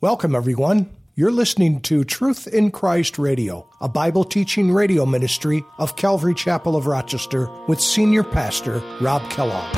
Welcome, everyone. You're listening to Truth in Christ Radio, a Bible teaching radio ministry of Calvary Chapel of Rochester with Senior Pastor Rob Kellogg.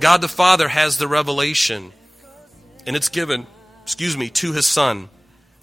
God the Father has the revelation, and it's given, excuse me, to his Son.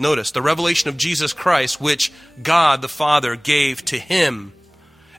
Notice the revelation of Jesus Christ, which God the Father gave to him.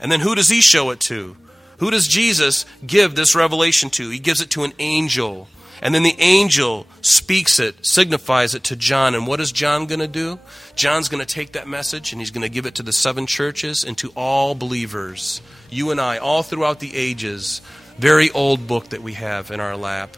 And then who does he show it to? Who does Jesus give this revelation to? He gives it to an angel. And then the angel speaks it, signifies it to John. And what is John going to do? John's going to take that message and he's going to give it to the seven churches and to all believers. You and I, all throughout the ages. Very old book that we have in our lap,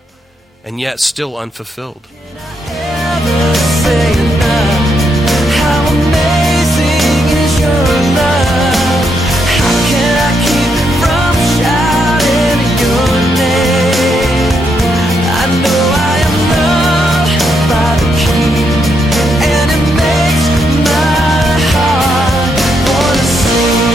and yet still unfulfilled.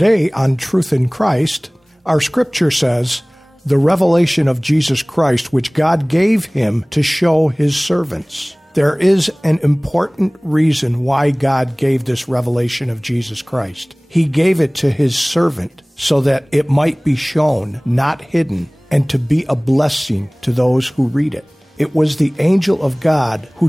Today on Truth in Christ, our scripture says, the revelation of Jesus Christ, which God gave him to show his servants. There is an important reason why God gave this revelation of Jesus Christ. He gave it to his servant so that it might be shown, not hidden, and to be a blessing to those who read it. It was the angel of God who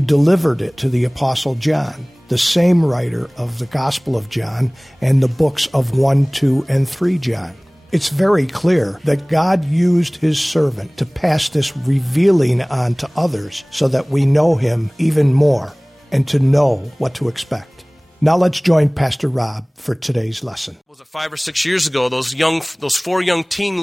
delivered it to the Apostle John the same writer of the Gospel of John and the books of 1, 2, and 3 John. It's very clear that God used his servant to pass this revealing on to others so that we know him even more and to know what to expect. Now let's join Pastor Rob for today's lesson. Was it five or six years ago? Those young, those four young teen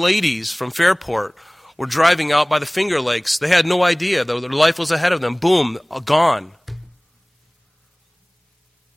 ladies from Fairport were driving out by the Finger Lakes. They had no idea their life was ahead of them. Boom, gone.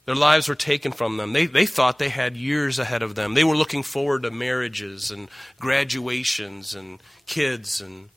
Their lives were taken from them. They, they thought they had years ahead of them. They were looking forward to marriages and graduations and kids and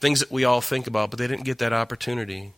things that we all think about, but they didn't get that opportunity.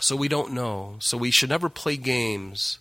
So we don't know. So we should never play games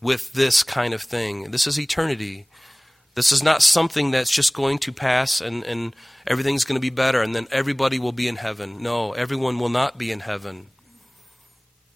with this kind of thing. This is eternity. This is not something that's just going to pass and, and everything's going to be better and then everybody will be in heaven. No, everyone will not be in heaven.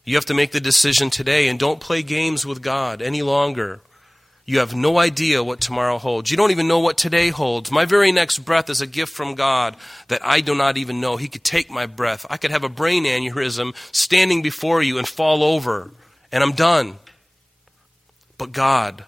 You have to make the decision today and don't play games with God any longer. You have no idea what tomorrow holds. You don't even know what today holds. My very next breath is a gift from God that I do not even know. He could take my breath. I could have a brain aneurysm standing before you and fall over, and I'm done. But God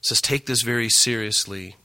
says, take this very seriously.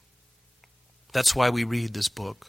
That's why we read this book.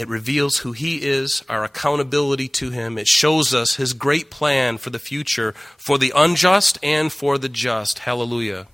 It reveals who He is, our accountability to Him. It shows us His great plan for the future for the unjust and for the just. Hallelujah.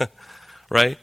right?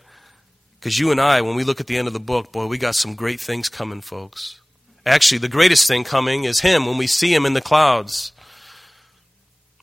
Because you and I, when we look at the end of the book, boy, we got some great things coming, folks. Actually, the greatest thing coming is Him when we see Him in the clouds.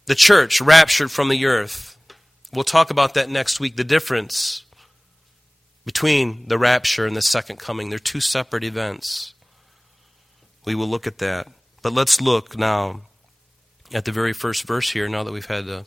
The church raptured from the earth. We'll talk about that next week, the difference between the rapture and the second coming. They're two separate events. We will look at that. But let's look now at the very first verse here, now that we've had uh,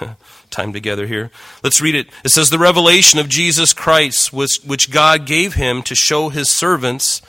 time together here. Let's read it. It says, The revelation of Jesus Christ, which, which God gave him to show his servants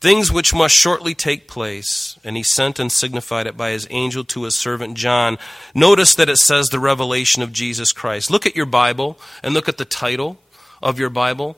things which must shortly take place. And he sent and signified it by his angel to his servant John. Notice that it says the revelation of Jesus Christ. Look at your Bible and look at the title of your Bible.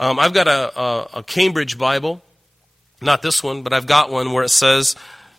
Um, I've got a, a, a Cambridge Bible. Not this one, but I've got one where it says,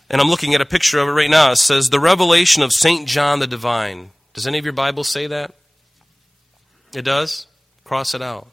and I'm looking at a picture of it right now. It says, The Revelation of St. John the Divine. Does any of your Bibles say that? It does? Cross it out.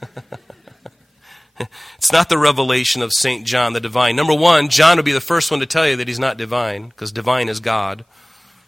it's not the revelation of St. John the Divine. Number one, John would be the first one to tell you that he's not divine, because divine is God.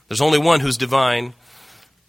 There's only one who's divine.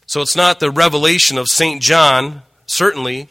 So it's not the revelation of St. John, certainly,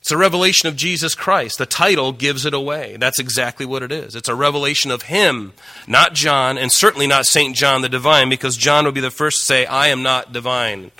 it's a revelation of Jesus Christ. The title gives it away. That's exactly what it is. It's a revelation of Him, not John, and certainly not St. John the Divine, because John would be the first to say, I am not divine.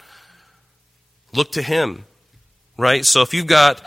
Look to him, right? So if you've got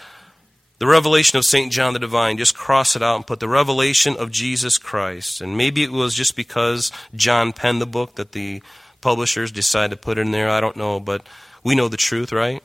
the revelation of St. John the Divine, just cross it out and put the revelation of Jesus Christ. And maybe it was just because John penned the book that the publishers decided to put in there. I don't know, but we know the truth, right?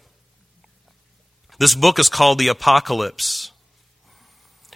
This book is called the Apocalypse.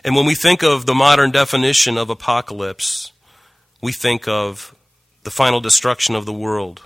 And when we think of the modern definition of apocalypse, we think of the final destruction of the world.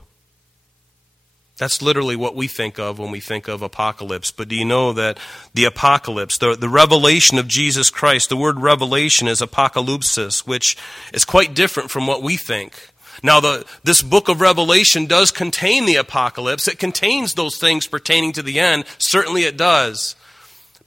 That's literally what we think of when we think of apocalypse. But do you know that the apocalypse, the, the revelation of Jesus Christ, the word revelation is apocalypsis, which is quite different from what we think. Now, the, this book of Revelation does contain the apocalypse. It contains those things pertaining to the end. Certainly it does.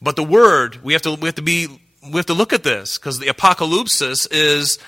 But the word, we have to, we have to be, we have to look at this because the apocalypsis is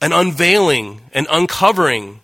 an unveiling, an uncovering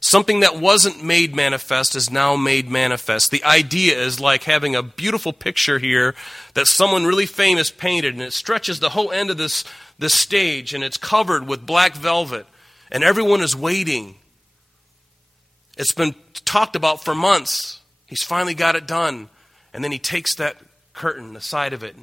Something that wasn't made manifest is now made manifest. The idea is like having a beautiful picture here that someone really famous painted, and it stretches the whole end of this, this stage, and it's covered with black velvet, and everyone is waiting. It's been talked about for months. He's finally got it done. And then he takes that curtain, the side of it,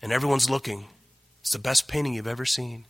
and everyone's looking. It's the best painting you've ever seen.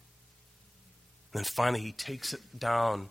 And then finally he takes it down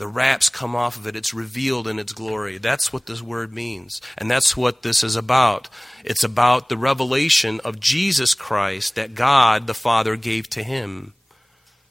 the wraps come off of it. It's revealed in its glory. That's what this word means. And that's what this is about. It's about the revelation of Jesus Christ that God the Father gave to him.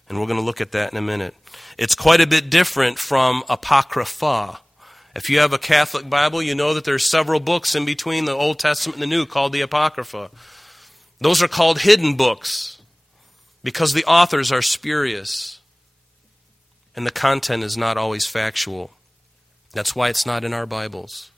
And we're going to look at that in a minute. It's quite a bit different from Apocrypha. If you have a Catholic Bible, you know that there's several books in between the Old Testament and the New called the Apocrypha. Those are called hidden books because the authors are spurious and the content is not always factual. That's why it's not in our Bibles.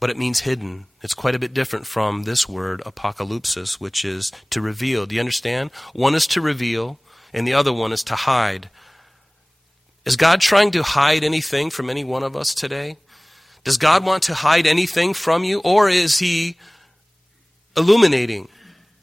But it means hidden. It's quite a bit different from this word, apocalypsis, which is to reveal. Do you understand? One is to reveal, and the other one is to hide. Is God trying to hide anything from any one of us today? Does God want to hide anything from you, or is He illuminating?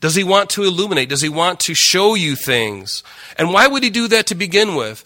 Does he want to illuminate? Does he want to show you things? And why would he do that to begin with?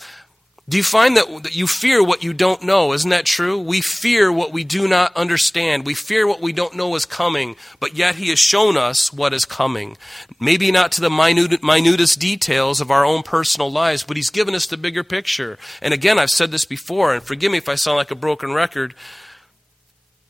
Do you find that, that you fear what you don't know? Isn't that true? We fear what we do not understand. We fear what we don't know is coming, but yet he has shown us what is coming. Maybe not to the minute, minutest details of our own personal lives, but he's given us the bigger picture. And again, I've said this before, and forgive me if I sound like a broken record,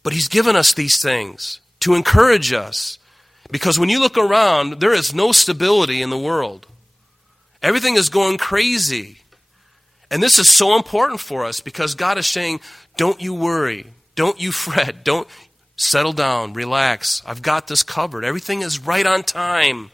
but he's given us these things to encourage us, because when you look around, there is no stability in the world. Everything is going crazy. And this is so important for us because God is saying, don't you worry. Don't you fret. Don't settle down. Relax. I've got this covered. Everything is right on time.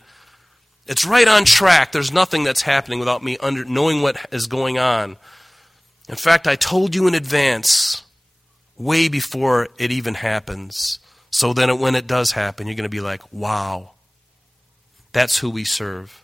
It's right on track. There's nothing that's happening without me under, knowing what is going on. In fact, I told you in advance, way before it even happens. So then when it does happen, you're going to be like, wow, that's who we serve.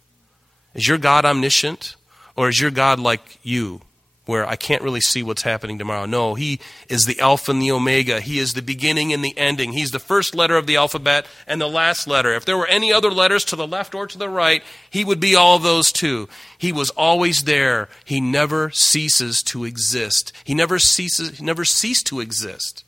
Is your God omniscient? Or is your God like you, where I can't really see what's happening tomorrow? No, He is the Alpha and the Omega. He is the beginning and the ending. He's the first letter of the alphabet and the last letter. If there were any other letters to the left or to the right, He would be all those too. He was always there. He never ceases to exist. He never ceases, he never ceased to exist.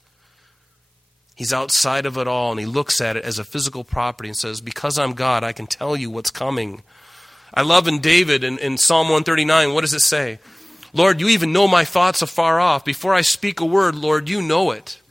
He's outside of it all and he looks at it as a physical property and says, Because I'm God, I can tell you what's coming. I love in David in, in Psalm 139, what does it say? Lord, you even know my thoughts afar off. Before I speak a word, Lord, you know it.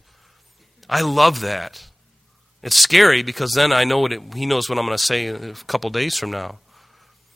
I love that. It's scary because then I know what it, he knows what I'm going to say a couple days from now.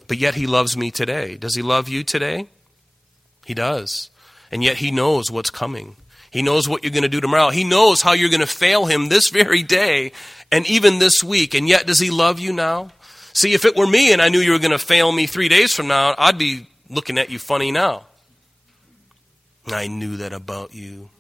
But yet he loves me today. Does he love you today? He does. And yet he knows what's coming. He knows what you're going to do tomorrow. He knows how you're going to fail him this very day and even this week. And yet, does he love you now? See, if it were me and I knew you were going to fail me three days from now, I'd be looking at you funny now. I knew that about you.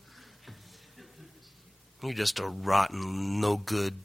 You're just a rotten, no good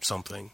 something.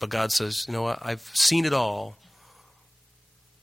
But God says, you know what? I've seen it all.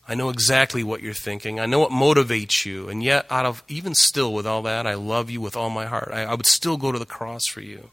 I know exactly what you're thinking. I know what motivates you. And yet, out of even still with all that, I love you with all my heart. I, I would still go to the cross for you.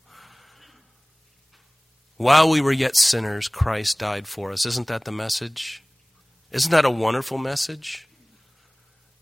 While we were yet sinners, Christ died for us. Isn't that the message? Isn't that a wonderful message?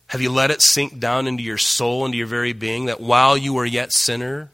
Have you let it sink down into your soul, into your very being, that while you were yet sinner,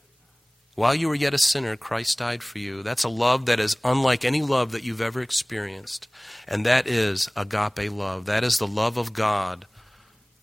while you were yet a sinner, Christ died for you? That's a love that is unlike any love that you've ever experienced. And that is agape love. That is the love of God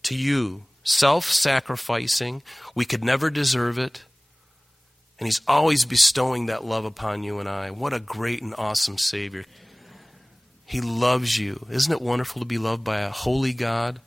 to you, self sacrificing. We could never deserve it. And He's always bestowing that love upon you and I. What a great and awesome Savior. He loves you. Isn't it wonderful to be loved by a holy God?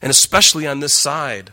And especially on this side.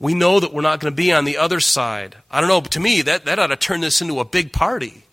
We know that we're not going to be on the other side. I don't know, but to me, that, that ought to turn this into a big party.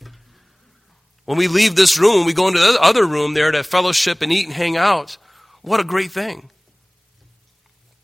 When we leave this room, we go into the other room there to fellowship and eat and hang out. What a great thing.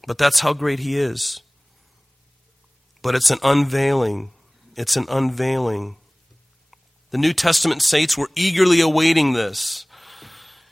But that's how great He is. But it's an unveiling. It's an unveiling. The New Testament saints were eagerly awaiting this.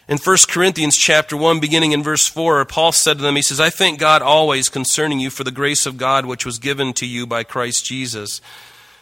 In 1 Corinthians chapter 1 beginning in verse 4 Paul said to them he says I thank God always concerning you for the grace of God which was given to you by Christ Jesus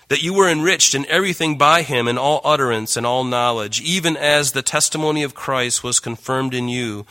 that you were enriched in everything by him in all utterance and all knowledge even as the testimony of Christ was confirmed in you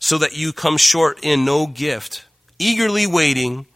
so that you come short in no gift eagerly waiting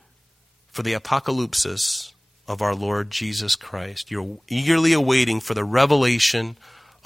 for the apocalypsis of our Lord Jesus Christ you're eagerly awaiting for the revelation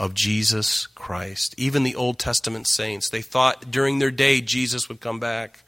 of Jesus Christ. Even the Old Testament saints, they thought during their day Jesus would come back.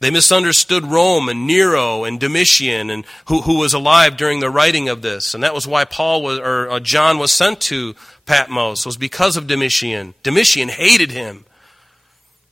They misunderstood Rome and Nero and Domitian and who, who was alive during the writing of this. And that was why Paul was, or uh, John was sent to Patmos, was because of Domitian. Domitian hated him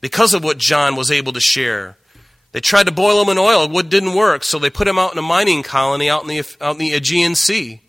because of what John was able to share. They tried to boil him in oil. Wood didn't work, so they put him out in a mining colony out in the, out in the Aegean Sea.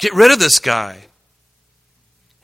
Get rid of this guy.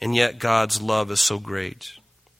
And yet God's love is so great.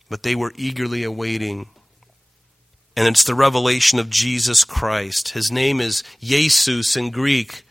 But they were eagerly awaiting. And it's the revelation of Jesus Christ. His name is Jesus in Greek.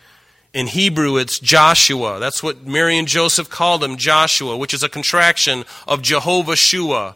In Hebrew, it's Joshua. That's what Mary and Joseph called him, Joshua, which is a contraction of Jehovah Shua.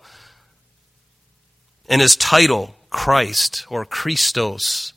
And his title, Christ or Christos,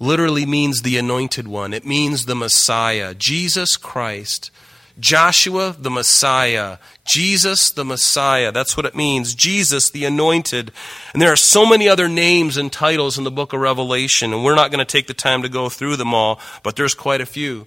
literally means the anointed one. It means the Messiah. Jesus Christ Joshua the Messiah, Jesus the Messiah. That's what it means. Jesus the anointed. And there are so many other names and titles in the book of Revelation, and we're not going to take the time to go through them all, but there's quite a few.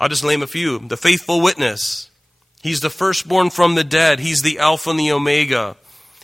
I'll just name a few. The faithful witness. He's the firstborn from the dead. He's the Alpha and the Omega.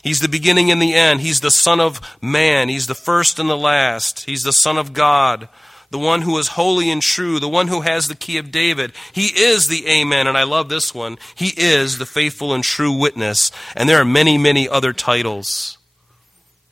He's the beginning and the end. He's the Son of Man. He's the first and the last. He's the Son of God the one who is holy and true, the one who has the key of David. He is the Amen, and I love this one. He is the faithful and true witness. And there are many, many other titles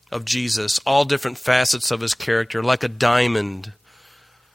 of Jesus, all different facets of his character, like a diamond.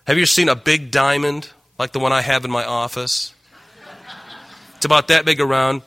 Have you seen a big diamond like the one I have in my office? It's about that big around.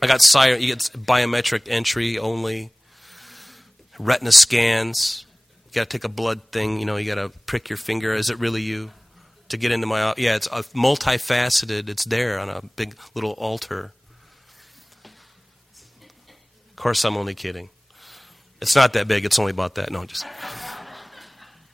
I got you get biometric entry only, retina scans. You got to take a blood thing, you know, you got to prick your finger. Is it really you? To get into my. Yeah, it's a multifaceted. It's there on a big little altar. Of course, I'm only kidding. It's not that big. It's only about that. No, just.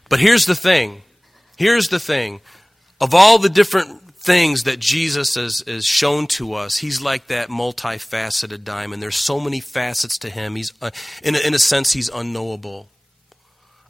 But here's the thing. Here's the thing. Of all the different things that Jesus has, has shown to us, he's like that multifaceted diamond. There's so many facets to him. He's, uh, in, a, in a sense, he's unknowable.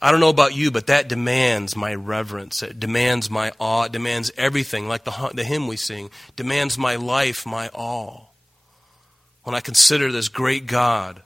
I don't know about you, but that demands my reverence. It demands my awe. It demands everything, like the, the hymn we sing, demands my life, my all. When I consider this great God,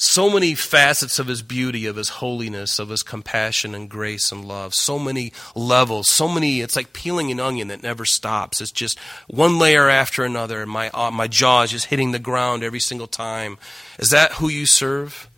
so many facets of his beauty, of his holiness, of his compassion and grace and love, so many levels, so many, it's like peeling an onion that never stops. It's just one layer after another. My, uh, my jaw is just hitting the ground every single time. Is that who you serve?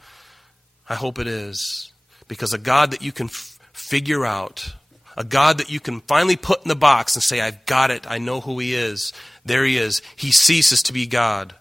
I hope it is. Because a God that you can f- figure out, a God that you can finally put in the box and say, I've got it, I know who He is. There He is. He ceases to be God.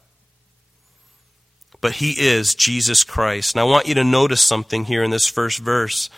But He is Jesus Christ. And I want you to notice something here in this first verse.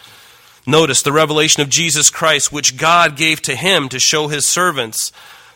Notice the revelation of Jesus Christ, which God gave to Him to show His servants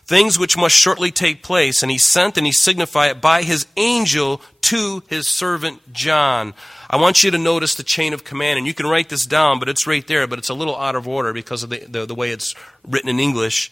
things which must shortly take place, and he sent and he signified it by his angel to his servant John. I want you to notice the chain of command, and you can write this down, but it's right there, but it's a little out of order because of the, the, the way it's written in English.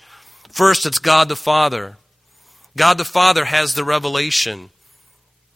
First, it's God the Father. God the Father has the revelation,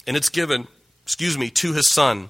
and it's given, excuse me, to his Son.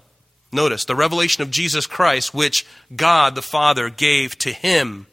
Notice the revelation of Jesus Christ, which God the Father gave to him.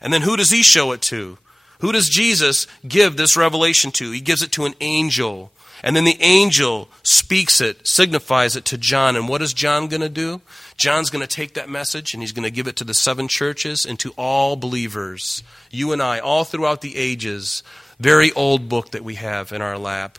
And then who does he show it to? Who does Jesus give this revelation to? He gives it to an angel. And then the angel speaks it, signifies it to John. And what is John going to do? John's going to take that message and he's going to give it to the seven churches and to all believers. You and I, all throughout the ages. Very old book that we have in our lap,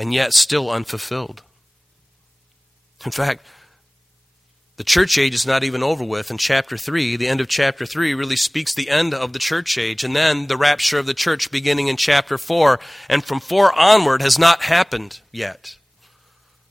and yet still unfulfilled. In fact, the church age is not even over with. In chapter 3, the end of chapter 3 really speaks the end of the church age. And then the rapture of the church beginning in chapter 4. And from 4 onward has not happened yet.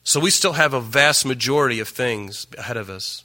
So we still have a vast majority of things ahead of us.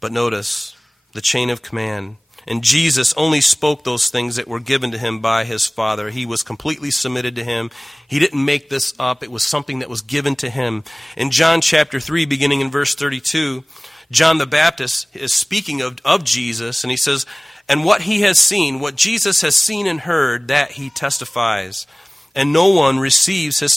But notice the chain of command. And Jesus only spoke those things that were given to him by his Father. He was completely submitted to him. He didn't make this up. It was something that was given to him. In John chapter 3, beginning in verse 32, John the Baptist is speaking of, of Jesus, and he says, And what he has seen, what Jesus has seen and heard, that he testifies. And no one receives his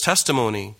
testimony.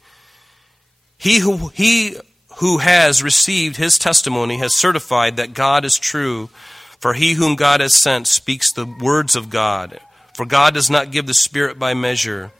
He who, he who has received his testimony has certified that God is true. For he whom God has sent speaks the words of God. For God does not give the Spirit by measure.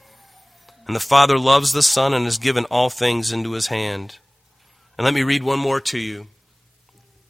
And the Father loves the Son and has given all things into his hand. And let me read one more to you.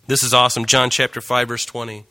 This is awesome. John chapter 5, verse 20.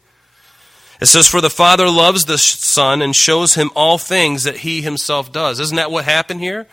It says, For the Father loves the Son and shows him all things that he himself does. Isn't that what happened here?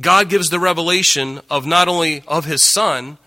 God gives the revelation of not only of his Son,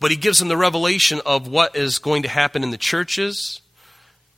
but he gives them the revelation of what is going to happen in the churches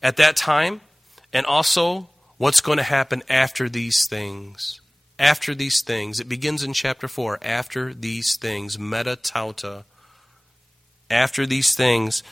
at that time and also what's going to happen after these things. After these things. It begins in chapter 4. After these things. Meta tauta. After these things.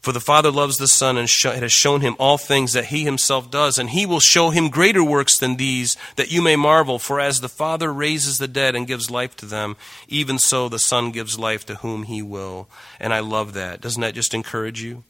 For the Father loves the Son and has shown him all things that he himself does, and he will show him greater works than these, that you may marvel. For as the Father raises the dead and gives life to them, even so the Son gives life to whom he will. And I love that. Doesn't that just encourage you?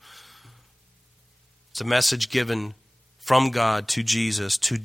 It's a message given from God to Jesus, to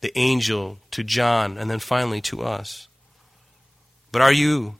the angel, to John, and then finally to us. But are you?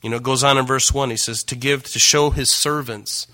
You know, it goes on in verse 1. He says, to give, to show his servants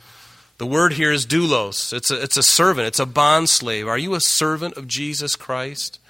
the word here is doulos. It's a, it's a servant, it's a bond slave. Are you a servant of Jesus Christ?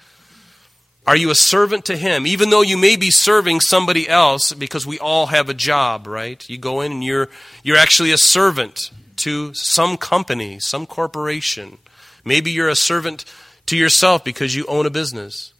Are you a servant to Him? Even though you may be serving somebody else, because we all have a job, right? You go in and you're, you're actually a servant to some company, some corporation. Maybe you're a servant to yourself because you own a business.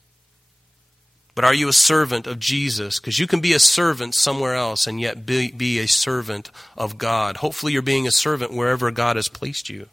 But are you a servant of Jesus? Because you can be a servant somewhere else and yet be, be a servant of God. Hopefully, you're being a servant wherever God has placed you.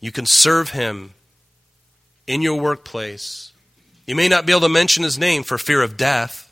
You can serve Him in your workplace. You may not be able to mention His name for fear of death.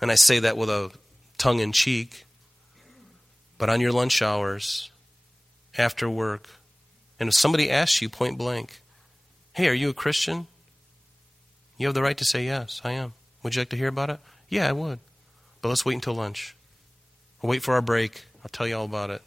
And I say that with a tongue in cheek. But on your lunch hours, after work, and if somebody asks you point blank, hey, are you a Christian? You have the right to say yes, I am. Would you like to hear about it? Yeah, I would. But let's wait until lunch. We'll wait for our break. I'll tell you all about it.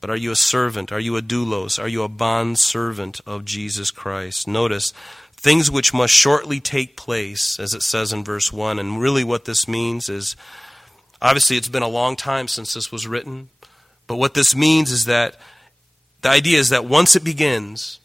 But are you a servant? Are you a doulos? Are you a bond servant of Jesus Christ? Notice things which must shortly take place, as it says in verse 1. And really, what this means is obviously, it's been a long time since this was written. But what this means is that the idea is that once it begins,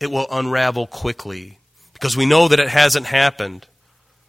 it will unravel quickly because we know that it hasn't happened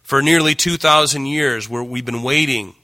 for nearly 2,000 years where we've been waiting.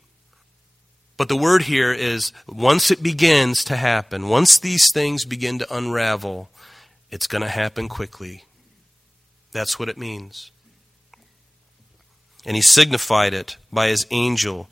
But the word here is once it begins to happen, once these things begin to unravel, it's going to happen quickly. That's what it means. And he signified it by his angel.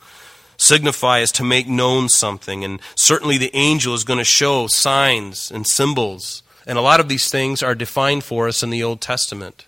Signify is to make known something, and certainly the angel is going to show signs and symbols. And a lot of these things are defined for us in the Old Testament.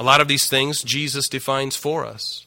A lot of these things Jesus defines for us.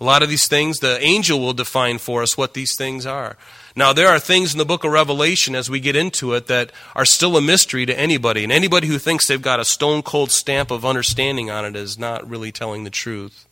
A lot of these things, the angel will define for us what these things are. Now, there are things in the book of Revelation as we get into it that are still a mystery to anybody. And anybody who thinks they've got a stone cold stamp of understanding on it is not really telling the truth.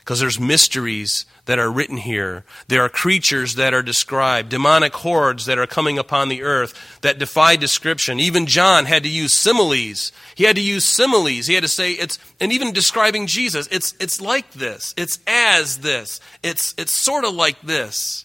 Because there's mysteries that are written here. There are creatures that are described, demonic hordes that are coming upon the earth that defy description. Even John had to use similes. He had to use similes. He had to say it's and even describing Jesus, it's it's like this. It's as this. It's it's sort of like this.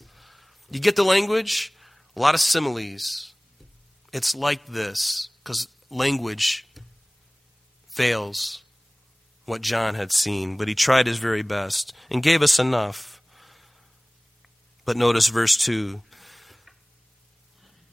You get the language? A lot of similes. It's like this because language fails what John had seen, but he tried his very best and gave us enough. But notice verse 2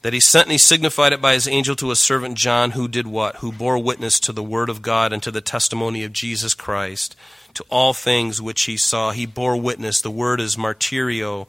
that he sent and he signified it by his angel to a servant John, who did what? Who bore witness to the word of God and to the testimony of Jesus Christ, to all things which he saw. He bore witness. The word is martyrio.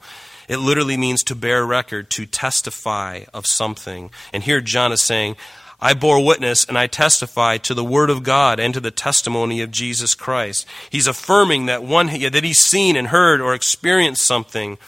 It literally means to bear record, to testify of something. And here John is saying, I bore witness and I testify to the word of God and to the testimony of Jesus Christ. He's affirming that one that he's seen and heard or experienced something,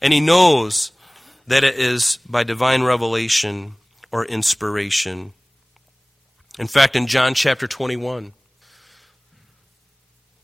and he knows that it is by divine revelation or inspiration. In fact, in John chapter 21,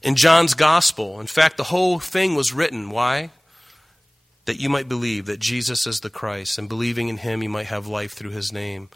in John's gospel, in fact, the whole thing was written. Why? That you might believe that Jesus is the Christ, and believing in him, you might have life through his name.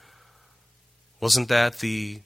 Wasn't that the,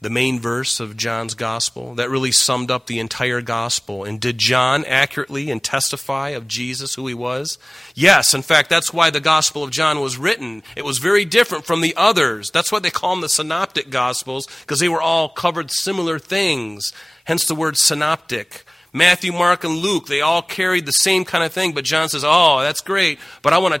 the main verse of John's gospel? That really summed up the entire gospel. And did John accurately and testify of Jesus, who he was? Yes. In fact, that's why the gospel of John was written. It was very different from the others. That's why they call them the synoptic gospels, because they were all covered similar things. Hence the word synoptic. Matthew, Mark, and Luke, they all carried the same kind of thing, but John says, Oh, that's great, but I want to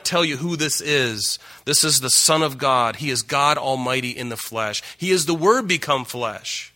tell you who this is. This is the Son of God. He is God Almighty in the flesh. He is the Word become flesh.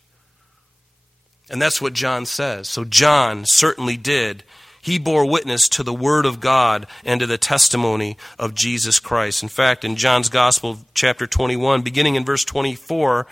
And that's what John says. So John certainly did. He bore witness to the Word of God and to the testimony of Jesus Christ. In fact, in John's Gospel, chapter 21, beginning in verse 24,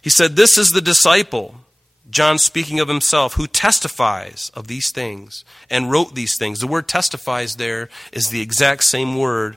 he said, This is the disciple John speaking of himself, who testifies of these things and wrote these things. The word testifies there is the exact same word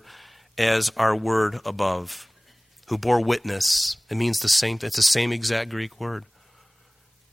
as our word above, who bore witness. It means the same It's the same exact Greek word.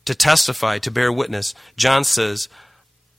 To testify, to bear witness. John says,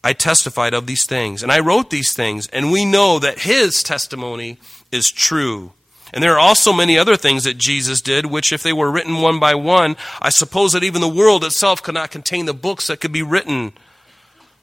I testified of these things, and I wrote these things, and we know that his testimony is true. And there are also many other things that Jesus did, which, if they were written one by one, I suppose that even the world itself could not contain the books that could be written.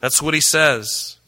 That's what he says.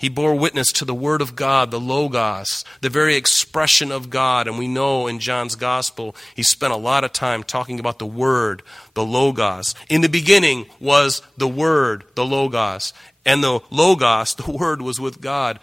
He bore witness to the Word of God, the Logos, the very expression of God. And we know in John's Gospel, he spent a lot of time talking about the Word, the Logos. In the beginning was the Word, the Logos. And the Logos, the Word, was with God.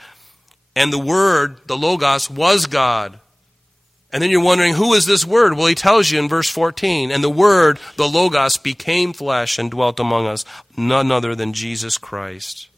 And the Word, the Logos, was God. And then you're wondering, who is this Word? Well, he tells you in verse 14, and the Word, the Logos, became flesh and dwelt among us, none other than Jesus Christ.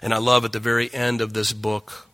And I love at the very end of this book,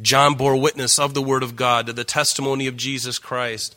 John bore witness of the Word of God to the testimony of Jesus Christ.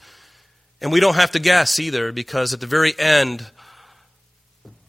And we don't have to guess either, because at the very end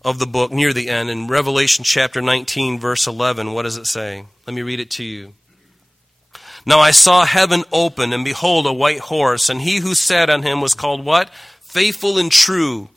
of the book, near the end, in Revelation chapter 19, verse 11, what does it say? Let me read it to you. Now I saw heaven open, and behold, a white horse, and he who sat on him was called what? Faithful and true.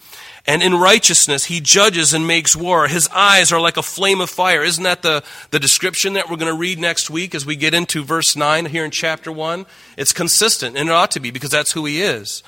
And in righteousness he judges and makes war. His eyes are like a flame of fire. Isn't that the, the description that we're going to read next week as we get into verse 9 here in chapter 1? It's consistent, and it ought to be because that's who he is.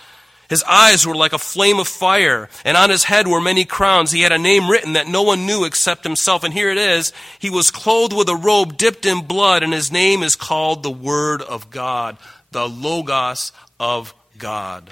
His eyes were like a flame of fire, and on his head were many crowns. He had a name written that no one knew except himself. And here it is. He was clothed with a robe dipped in blood, and his name is called the Word of God, the Logos of God.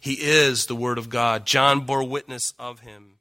He is the Word of God. John bore witness of him.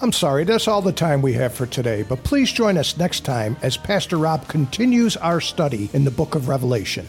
I'm sorry, that's all the time we have for today, but please join us next time as Pastor Rob continues our study in the book of Revelation.